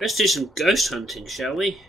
Let's do some ghost hunting, shall we?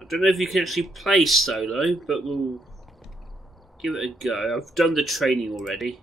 I don't know if you can actually play solo, but we'll give it a go. I've done the training already.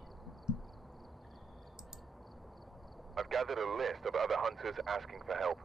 I've gathered a list of other hunters asking for help.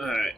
Alright.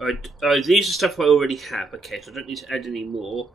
Oh, these are stuff I already have. Okay, so I don't need to add any more.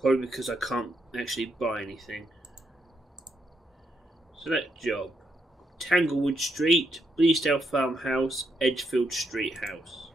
Probably because I can't actually buy anything. Select job. Tanglewood Street, Bleasdale Farmhouse, Edgefield Street House.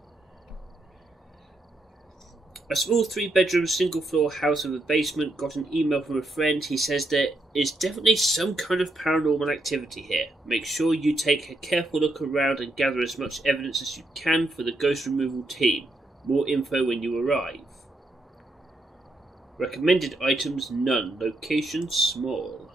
A small three bedroom single floor house with a basement got an email from a friend. He says there is definitely some kind of paranormal activity here. Make sure you take a careful look around and gather as much evidence as you can for the ghost removal team. More info when you arrive. Recommended items none. Location small.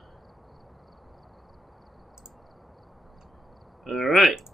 Alright. Whenever you're ready,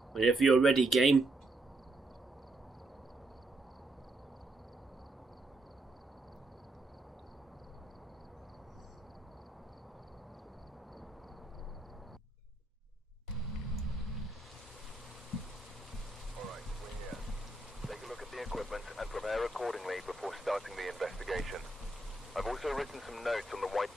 game. Alright, we're here. Take a look at the equipment and prepare accordingly before starting the investigation. I've also written some notes on the whiteboard if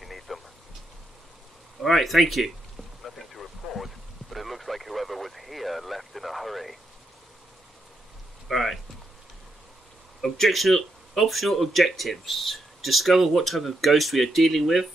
you need them. Alright, thank you. Nothing to report, but it looks like whoever was here left in a hurry. Alright. Optional objectives. Discover what type of ghost we are dealing with.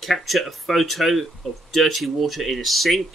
Capture a photo of dirty water in a sink.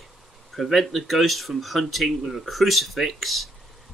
Prevent the ghost from hunting with a crucifix.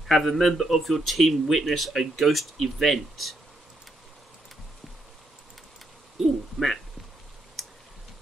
Have a member of your team witness a ghost event. Ooh, map.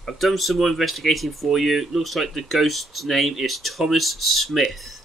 I've done some more investigating for you. Looks like the ghost's name is Thomas Smith.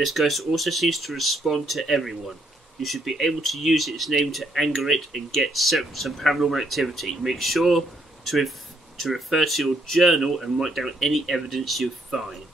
This ghost also seems to respond to everyone. You should be able to use its name to anger it and get some, some paranormal activity. Make sure to, ref- to refer to your journal and write down any evidence you find.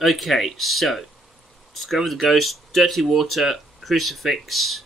Okay, so discover the ghost, dirty water, crucifix,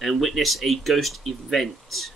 and witness a ghost event.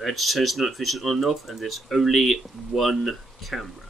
Alright, that turns night vision on and off, and there's only one camera.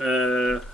Uh, okay,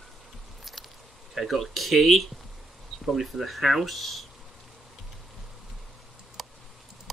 I got a key. It's probably for the house.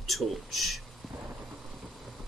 Torch.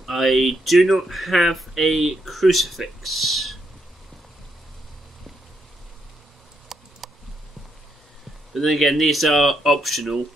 I do not have a crucifix. But then again, these are optional.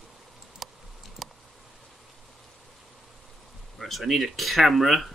Right, so I need a camera,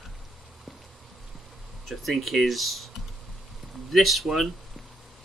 which I think is this one,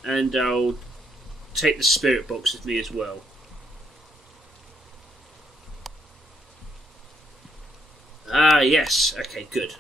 and I'll take the spirit box with me as well. Ah, yes. Okay, good.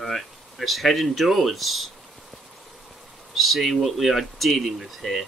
Alright, let's head indoors. See what we are dealing with here.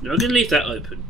Now I'm going to leave that open.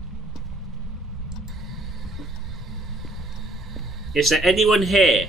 Is there anyone here?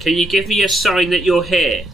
Can you give me a sign that you're here?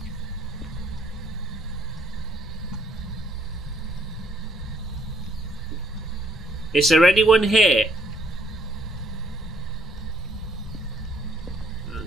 Is there anyone here?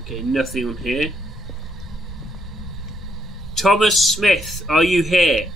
Okay, nothing on here. Thomas Smith, are you here?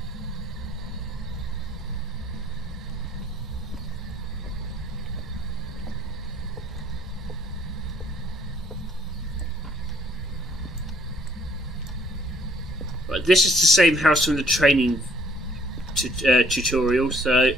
Right, this is the same house from the training uh, tutorial, so I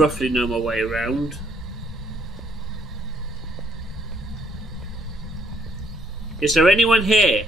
roughly know my way around. Is there anyone here?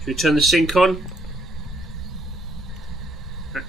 Should we turn the sink on?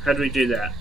How do we do that?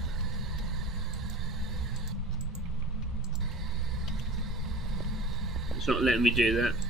It's not letting me do that.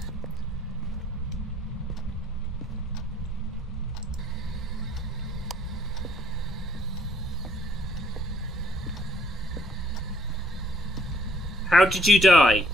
Did you die?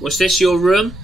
Was this your room?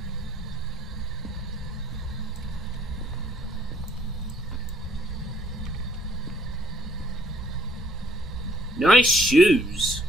Nice shoes.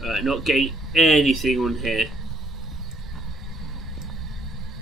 Uh, not getting anything on here.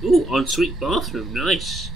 Ooh, ensuite bathroom. Nice.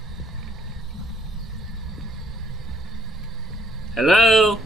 Hello?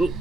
Ooh.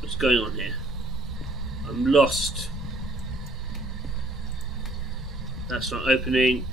What's going on here? I'm lost. That's not opening.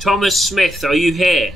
Thomas Smith, are you here?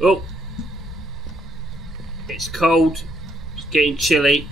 Oh, it's cold. It's getting chilly.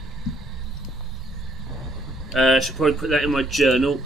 Uh, I should probably put that in my journal.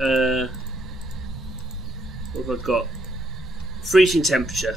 Uh, what have I got? Freezing temperature.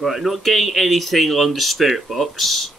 Right, not getting anything on the spirit box.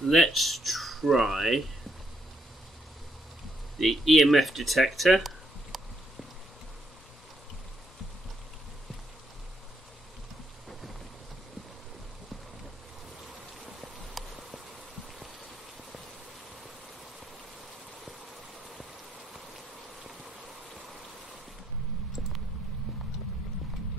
Let's try the EMF detector.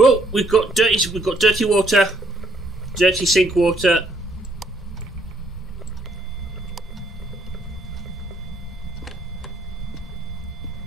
Well, we've got dirty. We've got dirty water, dirty sink water.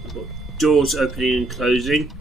We've got doors opening and closing.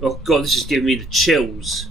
Oh god, this is giving me the chills.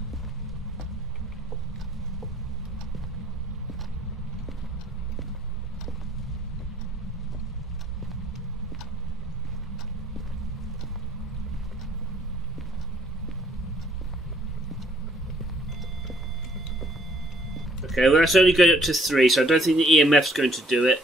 Okay, well that's only going up to three, so I don't think the EMF's going to do it.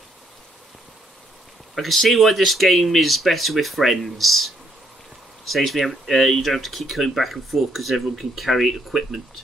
I can see why this game is better with friends. Saves me, uh, you don't have to keep going back and forth because everyone can carry equipment.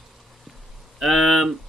Um,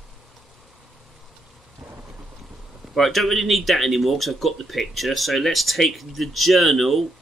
right, don't really need that anymore because I've got the picture. So let's take the journal,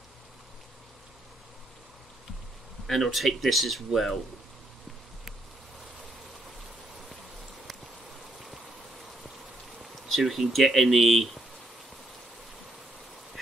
and I'll take this as well. See if we can get any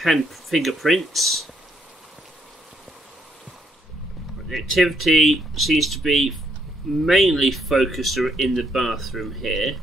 hand fingerprints. The activity seems to be mainly focused in the bathroom here.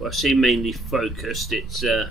Well, I see mainly focused. It's uh,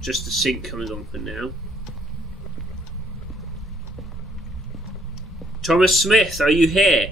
just the sink coming on for now. Thomas Smith, are you here?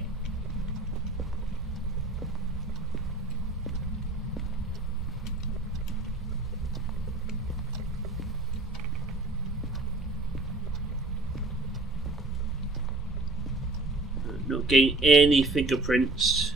gain any fingerprints.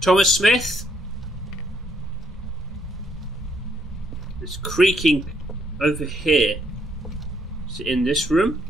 Thomas Smith. It's creaking over here. Is it in this room?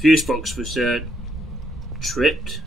Fuse box was uh, tripped.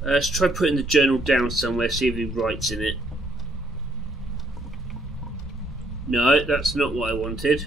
Uh, let's try putting the journal down somewhere, see if he writes in it. No, that's not what I wanted.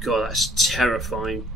God, that's terrifying.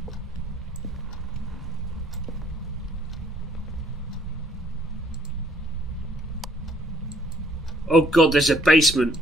Oh god, there's a basement.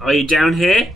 Are you down here?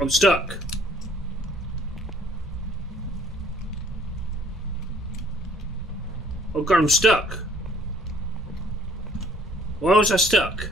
I'm stuck. Oh god, I'm stuck. Why was I stuck?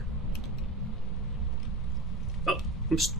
Oh, I'm st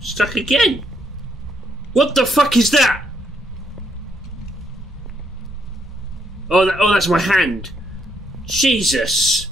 stuck again. What the fuck is that? Oh, that, oh, that's my hand. Jesus.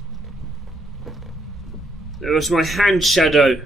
That was my hand shadow.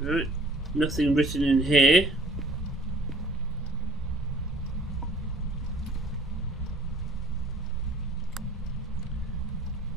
Right, nothing written in here.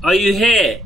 Are you here?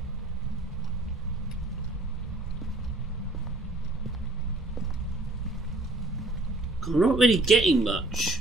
I'm not really getting much.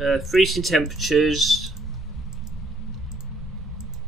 Uh, freezing temperatures.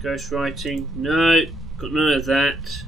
Ghost writing. No, got none of that.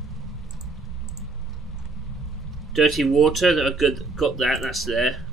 Dirty water. That I good got that. That's there.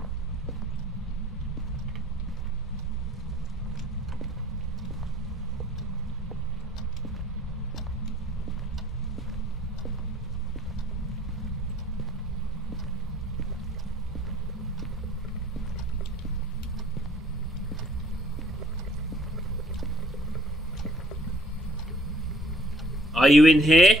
Are you in here?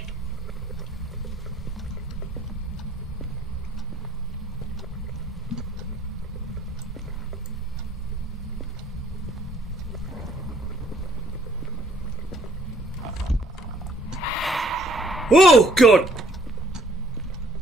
Oh god!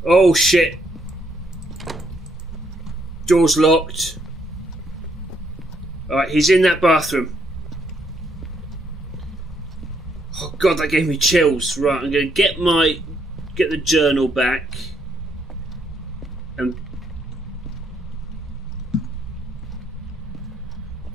Oh shit! Door's locked. Alright, he's in that bathroom. Oh god, that gave me chills. Right, I'm gonna get my get the journal back. And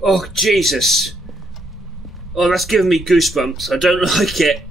Oh Jesus. Oh that's giving me goosebumps. I don't like it.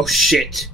Oh shit.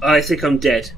I think I'm dead.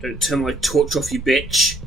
Don't turn my torch off, you bitch.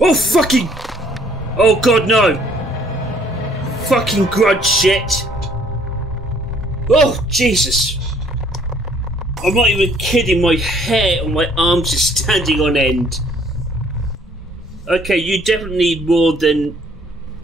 Oh, fucking! Oh, God, no! Fucking grudge shit! Oh, Jesus! I'm not even kidding, my hair on my arms is standing on end. Okay, you definitely need more than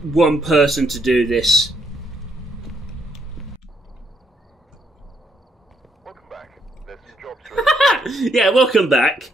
one person to do this. Welcome back. There's some jobs yeah, welcome back.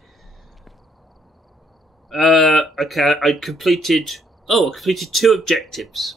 Uh, okay, I completed. Oh, I completed two objectives.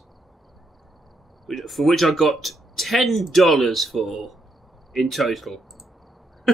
for which I got ten dollars for in total.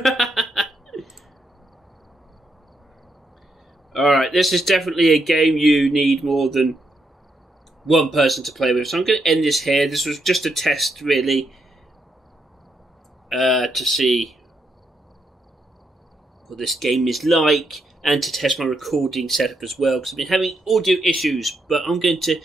Alright, this is definitely a game you need more than one person to play with. So I'm going to end this here. This was just a test, really, uh, to see what this game is like and to test my recording setup as well because I've been having audio issues. But I'm going to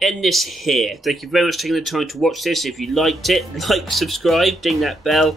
end this here. Thank you very much for taking the time to watch this. If you liked it, like, subscribe, ding that bell.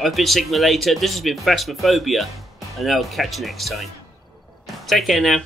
I've been Sigma Later. This has been Phasmophobia, and I'll catch you next time. Take care now.